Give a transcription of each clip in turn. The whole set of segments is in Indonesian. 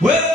Well,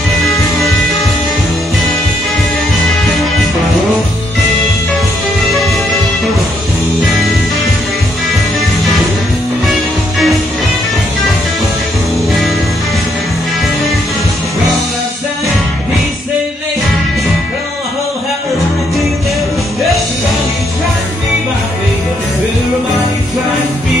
tries to be my baby. Everybody tries to be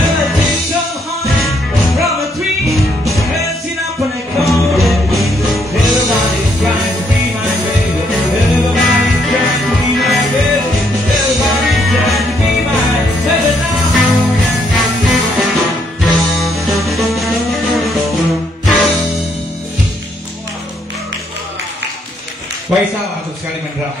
Faisal mantap sekali main drama.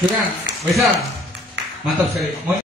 Sudah, Faisal. Mantap sekali.